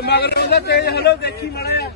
ਮਗਰ ਉਹਦਾ ਤੇਜ਼ ਹਲੋ ਦੇਖੀ ਮਾੜਾ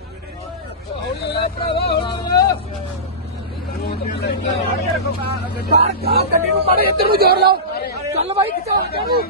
ਬਾਹਰ ਕਾ ਗੱਡੀ ਨੂੰ ਮਾੜੇ ਇੱਧਰ ਨੂੰ ਜ਼ੋਰ ਲਾਓ ਚੱਲ ਬਾਈ ਖਿਚਾ ਕੇ ਨੂੰ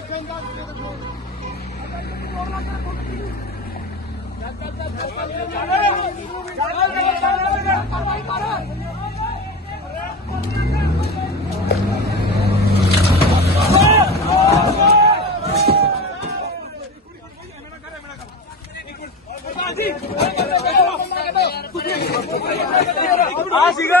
ਆ ਸੀਗਾ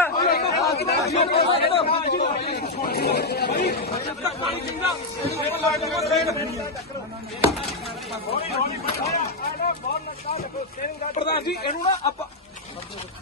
ਪ੍ਰਧਾਨ ਜੀ ਇਹਨੂੰ ਨਾ ਆਪਾਂ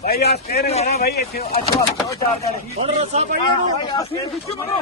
ਭਾਈ ਆ ਸਟੇਰ ਗਾਣਾ ਭਾਈ ਇੱਥੇ ਅੱਛਾ ਅੱਛਾ ਚਾਰ ਚਾਰ ਹੁਣ ਰਸਾ ਭਾਈ ਇਹਨੂੰ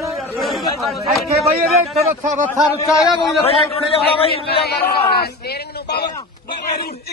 ਇੱਥੇ ਬਈ ਇਹਦੇ ਇੱਥੇ ਰੱਥਾ ਰੱਥਾ ਰੁੱਚਾ ਆਇਆ ਕੋਈ ਰੱਥਾ ਇੱਥੇ ਜਾਣਾ ਬਈ ਇੱਕ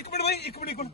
ਮਿੰਟ ਬਾਈ। ਇੱਕ ਮਿੰਟ ਇੱਕ ਮਿੰਟ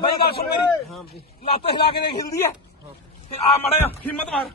ਬਾਈ ਗੱਲ ਸੁਣ ਮੇਰੀ ਲੱਤ ਹਿਲਾ ਕੇ ਦੇਖ ਹਿਲਦੀ ਹੈ। ਤੇ ਆ ਮੜਾ ਹਿੰਮਤ ਮਾਰ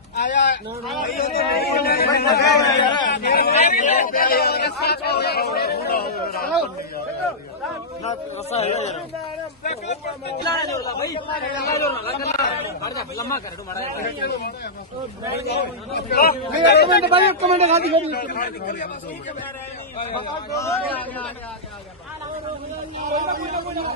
ਇੱਕ ਮਿੰਟ ਬਈ ਇੱਕ ਮਿੰਟ ਖਾਦੀ ਖੜੀ ਆ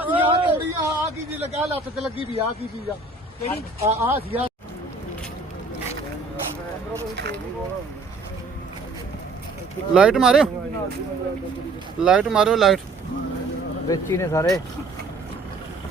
ਕੀ ਆ ਤੋੜੀ ਆ ਆ ਕੀ ਜੀ ਲੱਗਾ ਲੱਤ ਤੇ ਲੱਗੀ ਵੀ ਆ ਕੀ ਚੀਜ਼ ਆ ਕਿਹੜੀ? ਆ ਆ ਸੀ ਆ। ਲਾਈਟ ਮਾਰਿਓ। ਲਾਈਟ ਮਾਰਿਓ ਲਾਈਟ। ਵਿੱਚ ਹੀ ਨੇ ਸਾਰੇ।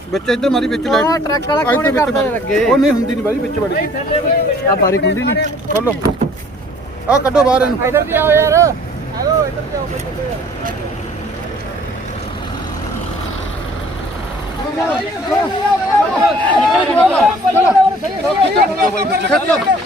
ਵਿੱਚ ਇੱਧਰ ਮਾਰੀ ਵਿੱਚ ਲਾਈਟ। ਆਹ ਟਰੱਕ ਵਾਲਾ ਕਿਉਂ ਨੀ ਇੱਧਰ ਵਿੱਚ ਕਰਦਾ। ਲੱਗੇ? ਉਹ ਨਹੀਂ ਹੁੰਦੀ ਨਹੀਂ ਬਾਈ ਵਿੱਚ ਵੜੀ ਆ ਬਾਰੀ ਖੁੱਲੀ ਨਹੀਂ ਖੋਲੋ। ਆ ਕੱਢੋ ਬਾਹਰ ਇਹਨੂੰ। ਇਧਰ ਤੇ ਆਓ ਯਾਰ। ਖਿੱਚੋ ਖਿੱਚ ਲਓ ਹੋਰ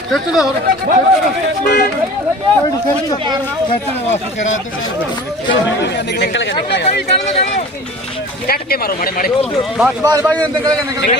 ਖਿੱਚ ਲਓ ਕੋਈ ਨੀ, ਖਿੱਚ ਖਿੱਚਣ ਵਾਸਤੇ ਕਰਾ ਤੇ ਬਸ ਬਸ ਬਾਈ ਨਿਕਲ ਗਿਆ ਨਿਕਲ ਗਿਆ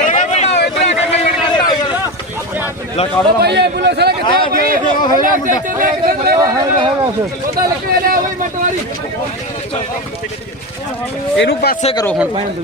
ਬਾਈ ਐਂਬੂਲੈਂਸ ਵਾਲਾ ਕਿੱਥੇ ਆ ਬਈ ਹੈਗਾ ਹੈਗਾ ਪਤਾ ਲੱਗਿਆ ਲਿਆ ਬਈ ਮਟਵਾਰੀ ਇਹਨੂੰ ਪਾਸੇ ਕਰੋ ਹੁਣ। ਭੈਣ ਦੇ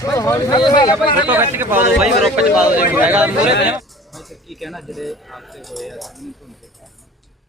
ਫੋਟੋ ਖਿੱਚ ਕੇ ਪਾ ਦਿਓ ਬਾਈ ਗਰੁੱਪ ਚ ਪਾ ਦਿਓ ਹੈਗਾ ਮੂਰੇ ਪਿਆ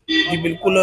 ਜੀ, ਬਿਲਕੁਲ,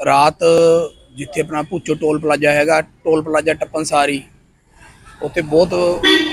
ਰਾਤ ਜਿੱਥੇ ਆਪਣਾ ਭੁੱਚੋ ਟੋਲ ਪਲਾਜ਼ਾ ਹੈਗਾ, ਟੋਲ ਪਲਾਜ਼ਾ ਟੱਪਣ ਸਾਰੀ ਉੱਥੇ ਬਹੁਤ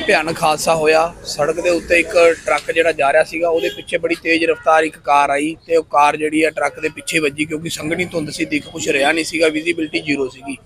ਭਿਆਨਕ ਹਾਦਸਾ ਹੋਇਆ। ਸੜਕ ਦੇ ਉੱਤੇ ਇੱਕ ਟਰੱਕ ਜਿਹੜਾ ਜਾ ਰਿਹਾ ਸੀਗਾ, ਉਹਦੇ ਪਿੱਛੇ ਬੜੀ ਤੇਜ਼ ਰਫ਼ਤਾਰ ਇੱਕ ਕਾਰ ਆਈ ਤੇ ਉਹ ਕਾਰ ਜਿਹੜੀ ਆ ਟਰੱਕ ਦੇ ਪਿੱਛੇ ਵੱਜੀ ਕਿਉਂਕਿ ਸੰਘਣੀ ਧੁੰਦ ਸੀ, ਦਿਖ ਕੁਛ ਰਿਹਾ ਨਹੀਂ ਸੀਗਾ ਵਿਜ਼ਿਬਿਲਟੀ ਜ਼ੀਰੋ ਸੀਗੀ।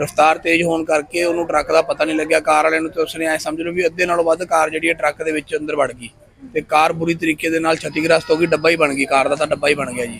ਰਫ਼ਤਾਰ ਤੇਜ਼ ਹੋਣ ਕਰਕੇ ਉਹਨੂੰ ਟਰੱਕ ਦਾ ਪਤਾ ਨਹੀਂ ਲੱਗਿਆ, ਕਾਰ ਵਾਲਿਆਂ ਨੂੰ ਤੇ ਉਸਨੇ ਐ ਸਮਝ ਲਓ ਵੀ ਅੱਧੇ ਨਾਲੋਂ ਵੱਧ ਕਾਰ ਜਿਹੜੀ ਹੈ ਟਰੱਕ ਦੇ ਵਿੱਚ ਅੰਦਰ ਵੜ ਗਈ। ਤੇ ਕਾਰ ਬੁਰੀ ਤਰੀਕੇ ਦੇ ਨਾਲ ਛਤੀਗ੍ਰਸਤ ਹੋ ਗਈ, ਡੱਬਾ ਹੀ ਬਣ ਗਈ, ਕਾਰ ਦਾ ਤਾਂ ਡੱਬਾ ਹੀ ਬਣ ਗਿਆ ਜੀ।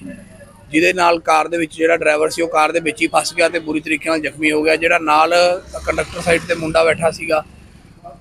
ਜਿਹਦੇ ਨਾਲ ਕਾਰ ਦੇ ਵਿੱਚ ਜਿਹੜਾ ਡਰਾਈਵਰ ਸੀ ਉਹ ਕਾਰ ਦੇ ਵਿੱਚ ਹੀ ਫਸ ਗਿਆ ਤੇ ਬੁਰੀ ਤਰੀਕੇ ਨਾਲ ਜ਼ਖਮੀ ਹੋ ਗਿਆ, ਜਿਹੜਾ ਨਾਲ ਕੰਡਕਟਰ ਸਾਈਡ ਤੇ ਮੁੰਡਾ ਬੈਠਾ ਸੀਗਾ,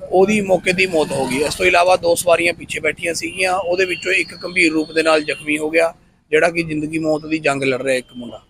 ਉਹਦੀ ਮੌਕੇ ਦੀ ਮੌਤ ਹੋ ਗਈ। ਇਸ ਤੋਂ ਇਲਾਵਾ ਦੋ ਸਵਾਰੀਆਂ ਪਿੱਛੇ ਬੈਠੀਆਂ ਸੀਗੀਆਂ, ਉਹਦੇ ਵਿੱਚੋਂ ਇੱਕ ਗੰਭੀਰ ਰੂਪ ਦੇ ਨਾਲ ਜ਼ਖਮੀ ਹੋ ਗਿਆ, ਜਿਹੜਾ ਕਿ ਜ਼ਿੰਦਗੀ ਮੌਤ ਦੀ ਜੰਗ ਲੜ ਰਿਹਾ ਇੱਕ ਮੁੰਡਾ।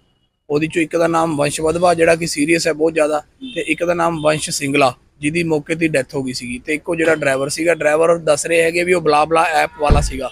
ਉਹਦੇ ਚੋਂ ਇੱਕ ਦਾ ਨਾਮ ਵੰਸ਼ ਵਧਵਾ, ਜਿਹੜਾ ਕਿ ਸੀਰੀਅਸ ਹੈ ਬਹੁਤ ਜ਼ਿਆਦਾ, ਤੇ ਇੱਕ ਦਾ ਨਾਮ ਵੰਸ਼ ਸਿੰਗਲਾ, ਜਿਹਦੀ ਮੌਕੇ ਤੇ ਡੈਥ ਹੋ ਗਈ ਸੀਗੀ। ਤੇ ਇੱਕੋ ਜਿਹੜਾ ਡਰਾਈਵਰ ਸੀਗਾ ਡਰਾਈਵਰ ਦੱਸ ਰਹੇ ਹੈਗੇ ਵੀ ਉਹ ਬਲਾ ਬਲਾ ਐਪ ਵਾਲਾ ਸੀਗਾ।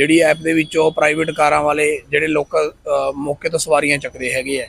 ਜਿਹੜੀ ਐਪ ਦੇ ਵਿੱਚ ਉਹ ਪ੍ਰਾਈਵੇਟ ਕਾਰਾਂ ਵਾਲੇ ਜਿਹੜੇ ਲੋਕਲ ਮੌਕੇ ਤੋਂ ਸਵਾਰੀਆਂ ਚੱਕਦੇ ਹੈਗੇ ਆ।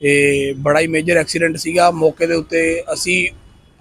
ਤੇ ਬੜਾ ਹੀ ਮੇਜਰ ਐਕਸੀਡੈਂਟ ਸੀਗਾ। ਮੌਕੇ ਦੇ ਉੱਤੇ ਅਸੀਂ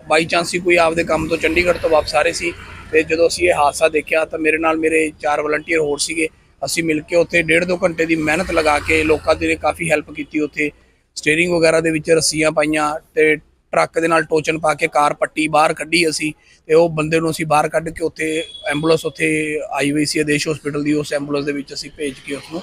ਬਾਈ ਚਾਂਸ ਹੀ ਕੋਈ ਆਪਦੇ ਕੰਮ ਤੋਂ ਚੰਡੀਗੜ੍ਹ ਤੋਂ ਵਾਪਸ ਆ ਰਹੇ ਸੀ ਤੇ ਜਦੋਂ ਅਸੀਂ ਇਹ ਹਾਦਸਾ ਦੇਖਿਆ ਤਾਂ ਮੇਰੇ ਨਾਲ ਮੇਰੇ ਚਾਰ ਵਲੰਟੀਅਰ ਹੋਰ ਸੀਗੇ। ਅਸੀਂ ਮਿਲ ਕੇ ਉੱਥੇ ਡੇਢ ਦੋ ਘੰਟੇ ਦੀ ਮਿਹਨਤ ਲਗਾ ਕੇ ਲੋਕਾਂ ਦੀ ਨੇ ਕਾਫੀ ਹੈਲਪ ਕੀਤੀ ਉੱਥੇ। ਸਟੀਅਰਿੰਗ ਵਗੈਰਾ ਦੇ ਵਿੱਚ ਰੱਸੀਆਂ ਪਾਈਆਂ ਤੇ ਟਰੱਕ ਦੇ ਨਾਲ ਟੋਚਨ ਪਾ ਕੇ ਕਾਰ ਪੱਟੀ ਬਾਹਰ ਕੱਢੀ ਅਸੀਂ ਤੇ ਉਹ ਬੰਦੇ ਨੂੰ ਅਸੀਂ ਬਾਹਰ ਕੱਢ ਕੇ ਉੱਥੇ ਐਂਬੂਲੈਂਸ ਉੱਥੇ ਆਈ ਹੋਈ ਸੀ ਆਦੇਸ਼ ਹਸਪੀਟਲ ਦੀ ਉਸ ਐਂਬੂਲੈਂਸ ਦੇ ਵਿੱਚ ਅਸੀਂ ਭੇਜ ਕੇ ਉਸ ਨੂੰ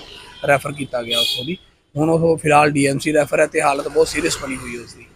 ਰੈਫਰ ਕੀਤਾ ਗਿਆ ਉੱਥੋਂ ਦੀ। ਹੁਣ ਉਹ ਫਿਲਹਾਲ ਡੀਐਮਸੀ ਰੈਫਰ ਹੈ ਤੇ ਹਾਲਤ ਬਹੁਤ ਸੀਰੀਅਸ ਬਣੀ ਹੋਈ ਉਸ ਦੀ।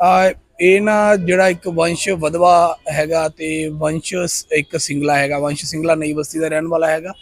ਆ ਇਹ ਨਾ ਜਿਹੜਾ ਇੱਕ ਵੰਸ਼ ਵਧਵਾ ਹੈਗਾ ਤੇ ਵੰਸ਼ ਇੱਕ ਸਿੰਗਲਾ ਹੈਗਾ ਵੰਸ਼ ਸਿੰਗਲਾ ਨਈ ਬਸਤੀ ਦਾ ਰਹਿਣ ਵਾਲਾ ਹੈਗਾ।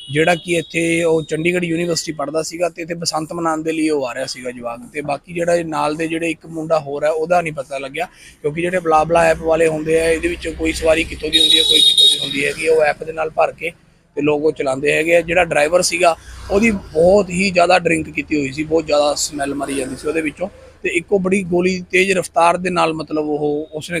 ਜਿਹੜਾ ਕਿ ਇੱਥੇ ਉਹ ਚੰਡੀਗੜ੍ਹ ਯੂਨੀਵਰਸਿਟੀ ਪੜ੍ਹਦਾ ਸੀਗਾ ਤੇ ਇੱਥੇ ਬਸੰਤ ਮਨਾਉਣ ਦੇ ਲਈ ਉਹ ਆ ਰਿਹਾ ਸੀਗਾ ਜਵਾਕ ਤੇ ਬਾਕੀ ਜਿਹੜਾ ਨਾਲ ਦੇ ਜਿਹੜੇ ਇੱਕ ਮੁੰਡਾ ਹੋਰ ਹੈ, ਉਹਦਾ ਨਹੀਂ ਪਤਾ ਲੱਗਿਆ ਕਿਉਂਕਿ ਜਿਹੜੇ ਬਲਾਬਲਾ ਐਪ ਵਾਲੇ ਹੁੰਦੇ ਆ, ਇਹਦੇ ਵਿੱਚ ਕੋਈ ਸਵਾਰੀ ਕਿੱਥੋਂ ਦੀ ਹੁੰਦੀ ਹੈ, ਕੋਈ ਕਿੱਥੋਂ ਦੀ ਹੁੰਦੀ ਹੈਗੀ ਉਹ ਐਪ ਦੇ ਨਾਲ ਭਰ ਕੇ ਤੇ ਲੋਕ ਉਹ ਚਲਾਉਂਦੇ ਹੈਗੇ ਆ। ਜਿਹੜਾ ਡਰਾਈਵਰ ਸੀਗਾ, ਉਹਦੀ ਬਹੁਤ ਹੀ ਜ਼ਿਆਦਾ ਡਰਿੰਕ ਕੀਤੀ ਹੋਈ ਸੀ, ਬਹੁਤ ਜ਼ਿਆਦਾ ਸਮੈਲ ਮਾਰੀ ਜਾਂਦੀ ਸੀ ਉਹਦੇ ਵਿੱਚੋਂ ਤੇ ਇੱਕੋ ਬੜੀ ਗੋਲੀ ਤੇਜ਼ ਰਫ਼ਤਾਰ ਦੇ ਨਾਲ ਮਤਲਬ ਉਹ ਉਸਨੇ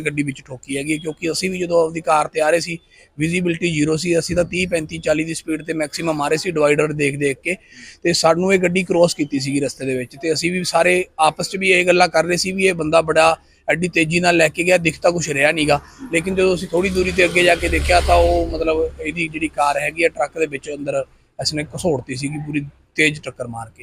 ਗੱਡੀ ਵਿੱਚ ਠੋਕੀ ਹੈਗੀ ਕਿਉਂਕਿ ਅਸੀਂ ਵੀ ਜਦੋਂ ਆਪਦੀ ਕਾਰ ਤੇ ਆ ਰਹੇ ਸੀ ਵਿਜ਼ਿਬਿਲਟੀ ਜ਼ੀਰੋ ਸੀ ਅਸੀਂ ਤਾਂ 30 35 40 ਦੀ ਸਪੀਡ ਤੇ ਮੈਕਸਿਮਮ ਆ ਰਹੇ ਸੀ ਡਿਵਾਈਡਰ ਦੇਖ ਦੇਖ ਕੇ ਤੇ ਸਾਨੂੰ ਇਹ ਗੱਡੀ ਕ੍ਰੋਸ ਕੀਤੀ ਸੀਗੀ ਰਸਤੇ ਦੇ ਵਿੱਚ ਤੇ ਅਸੀਂ ਵੀ ਸਾਰੇ ਆਪਸ 'ਚ ਵੀ ਇਹ ਗੱਲਾਂ ਕਰ ਰਹੇ ਸੀ ਵੀ ਇਹ ਬੰਦਾ ਬੜਾ ਐਡੀ ਤੇਜ਼ੀ ਨਾਲ ਲੈ ਕੇ ਗਿਆ ਦਿਖਤਾ ਕੁਝ ਰਿਹਾ ਨਹੀਂਗਾ ਲੇਕਿਨ ਜਦੋਂ ਅਸੀਂ ਥੋੜੀ ਦੂਰੀ ਤੇ ਅੱਗੇ ਜਾ ਕੇ ਦੇਖਿਆ ਤਾਂ ਉਹ ਮਤਲਬ ਇਹਦੀ ਜਿਹੜੀ ਕਾਰ ਹੈਗੀ ਆ ਟਰੱਕ ਦੇ ਵਿੱਚ ਅੰਦਰ ਇਸਨੇ ਘਸੋੜਤੀ ਸੀਗੀ ਪੂਰੀ ਤੇਜ਼ ਟੱਕਰ ਮਾਰ ਕੇ।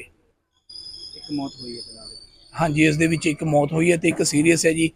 ਇੱਕ ਮੌਤ ਹੋਈ ਹੈ ਫਿਲਹਾਲ। ਹਾਂਜੀ ਇਸ ਦੇ ਵਿੱਚ ਇੱਕ ਮੌਤ ਹੋਈ ਹੈ ਤੇ ਇੱਕ ਸੀਰੀਅਸ ਹੈ ਜੀ।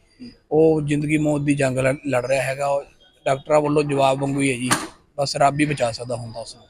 ਉਹ ਜ਼ਿੰਦਗੀ ਮੌਤ ਦੀ ਜੰਗ ਲੜ ਲੜ ਰਿਹਾ ਹੈਗਾ। ਉਹ ਡਾਕਟਰਾਂ ਵੱਲੋਂ ਜਵਾਬ ਵਾਂਗੂ ਹੀ ਹੈ ਜੀ। ਬਸ ਰੱਬ ਹੀ ਬਚਾ ਸਕਦਾ ਹੁੰਦਾ ਉਸ ਨੂੰ।